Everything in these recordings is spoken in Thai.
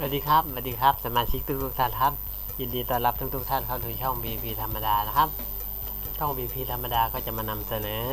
สวัสดีครับสวัสดีครับ สมาชิกทุกทุกท่านครับ ยินดีต้อนรับทุกทุกท่านเข้าสู่ช่อง BP ธรรมดานะครับ ช่อง BP ธรรมดาก็จะมานำเสนอ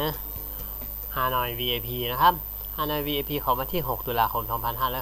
ฮานอย VIP นะครับฮานอย VIP ของวันที่ 6 ตุลาคม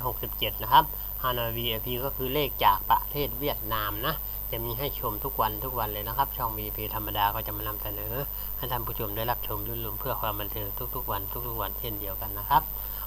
2567 นะครับฮานอย VIP ก็คือเลขจากประเทศเวียดนามนะ จะมีให้ชมทุกวันทุกวันเลยนะครับ ช่อง BP ธรรมดาก็จะมานำเสนอให้ท่านผู้ชมได้รับชมรุ่นรวมเพื่อความบันเทิงทุกๆวันทุกๆวันเช่นเดียวกันนะครับ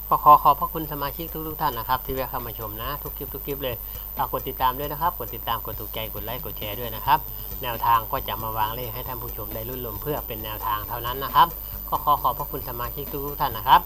ก็ขอขอบพระคุณสมาชิกทุกๆท่านนะครับ ที่แวะเข้ามาชมนะ ทุกคลิปทุกคลิปเลยฝากกดติดตามด้วยนะครับ กดติดตามกดถูกใจกดไลค์กดแชร์ด้วยนะครับ แนวทางก็จะมาวางเลขให้ท่านผู้ชมได้รุ่นรวมเพื่อเป็นแนวทางเท่านั้นนะครับก็ขอขอบพระคุณสมาชิกทุกๆท่านนะครับ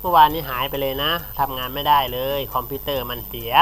เมื่อวานนี้หายไปเลยนะทำงานไม่ได้เลย คอมพิวเตอร์มันเสีย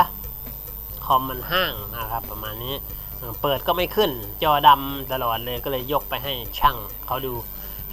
คอมมันห้างนะครับประมาณนี้เออเปิดก็ไม่ขึ้นจอดำตลอดเลยก็เลยยกไปให้ช่างเขาดู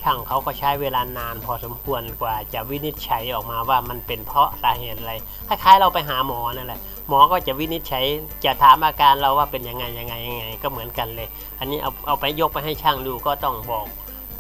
ช่างเขาก็ใช้เวลานานพอสมควรกว่าจะวินิจฉัยออกมาว่ามันเป็นเพราะสาเหตุอะไรคล้ายๆเราไปหาหมอนั่นแหละหมอก็จะวินิจฉัยจะถามอาการเราว่าเป็นยังไงยังไงยังไงก็เหมือนกันเลย อันนี้เอาเอาไปยกไปให้ช่างดูก็ต้องบอก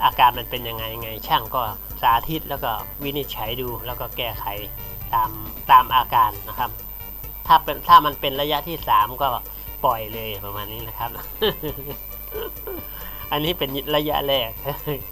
อาการมันเป็นยังไงยังไง ช่างก็สาธิตแล้วก็วินิจฉัยดูแล้วก็แก้ไขตามตามอาการนะครับ ถ้าเป็นถ้ามันเป็นระยะที่สามก็ปล่อยเลยประมาณนี้นะครับ อันนี้เป็นระยะแรก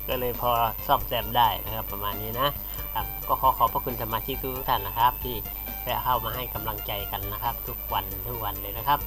ก็เลยพอซ่อมแซมได้นะครับ ประมาณนี้นะครับก็ขอขอบพระคุณสมาชิกทุกท่านนะครับ ที่แวะเข้ามาให้กำลังใจกันนะครับ ทุกวันทุกวันเลยนะครับ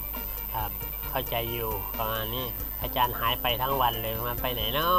ครับเข้าใจอยู่ประมาณนี้อาจารย์หายไปทั้งวันเลยมันไปไหนเนาะ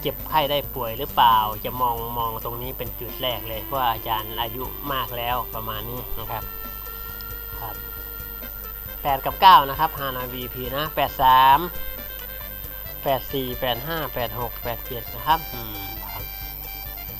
เจ็บไข้ได้ป่วยหรือเปล่า จะมองมองตรงนี้เป็นจุดแรกเลยเพราะอาจารย์อายุมากแล้วประมาณนี้นะครับครับแปดกับเก้านะครับฮานา VP นะแปดสาม แปดสี่แปดห้าแปดหกแปดเจ็ดนะครับอืมครับ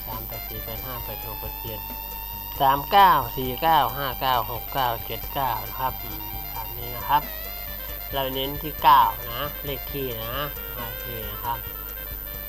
สามแปดสี่แปดห้าแปดหกแปดเจ็ดสามเก้าสี่เก้าห้าเก้าหกเก้าเจ็ดเก้านะครับอืมตามนี้นะครับ เราเน้นที่เก้านะเลขที่นะเลขที่นะครับ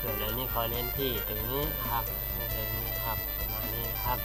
ส่วนอันนี้ขอเน้นที่ตรงนี้นะครับตรงนี้นะครับประมาณนี้นะครับ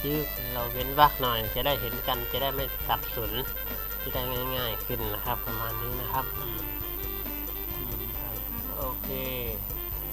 ชื่อเราเว้นวรรคหน่อย จะได้เห็นกันจะได้ไม่สับสนจะได้ง่าย ๆ ขึ้นนะครับ ประมาณนี้นะครับอืมอืมครับ โอเค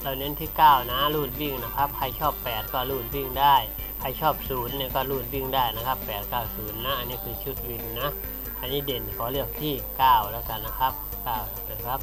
เราเน้นที่ 9 นะรูดวิ่งนะครับ ใครชอบ 8 ก็รูดวิ่งได้ ใครชอบ0เนี่ยก็รูดวิ่งได้นะครับ 8 9 0นะ อันนี้คือชุดวินนะ อันนี้เด่นขอเลือกที่ 9 แล้วกันนะครับ9นะครับ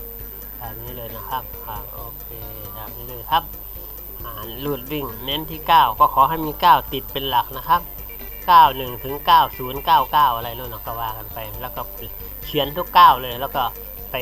ตามนี้เลยนะครับอ่าโอเคตามนี้เลยครับอ่ารูดวิ่ง เน้นที่ 9 ก็ขอให้มี 9 ติดเป็นหลักนะครับ91ถึง90 99 อะไรนู่นนะก็ว่ากันไป แล้วก็เขียนทุก 9 เลยแล้วก็ไป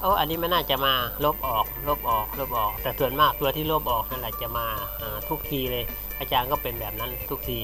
โอ้อันนี้ไม่น่าจะมาลบออกลบออกลบออก แต่ส่วนมากตัวที่ลบออกนั่นแหละจะมาทุกทีเลย อาจารย์ก็เป็นแบบนั้นทุกที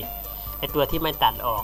ไอตัวที่ไม่ตัดออก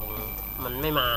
มันไม่มา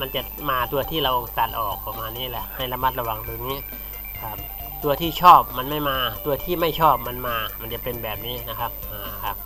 มันจะมาตัวที่เราตัดออกประมาณนี้แหละ ให้ระมัดระวังตรงนี้ครับตัวที่ชอบมันไม่มา ตัวที่ไม่ชอบมันมา มันจะเป็นแบบนี้นะครับอ่าครับ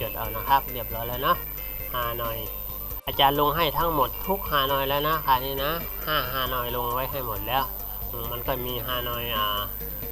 จดเอานะครับ เรียบร้อยแล้วเนาะฮานอย อาจารย์ลงให้ทั้งหมดทุกฮานอยแล้วนะค่ะนี่นะห้าฮานอยลงไว้ให้หมดแล้ว มันก็มีฮานอยอ่า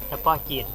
เฉพาะกิจ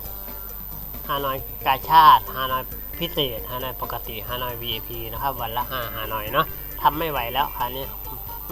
ฮานอยกาชาติฮานอยพิเศษฮานอยปกติฮานอย VIP นะครับ วันละห้าฮานอยเนาะทำไม่ไหวแล้วคราวนี้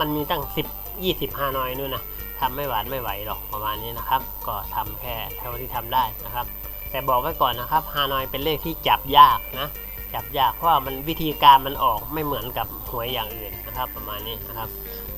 มันมีตั้ง 10 20ฮานอยนู่นนะทำไม่หวานไม่ไหวหรอกประมาณนี้นะครับ ก็ทำแค่เท่าที่ทำได้นะครับ แต่บอกไว้ก่อนนะครับฮานอยเป็นเลขที่จับยากนะจับยากเพราะว่ามันวิธีการมันออกไม่เหมือนกับหวยอย่างอื่นนะครับ ประมาณนี้นะครับ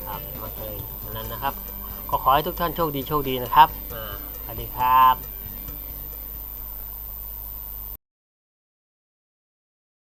ครับมาเลยนั้นนะครับ ก็ขอให้ทุกท่านโชคดีโชคดีนะครับอ่าสวัสดีครับ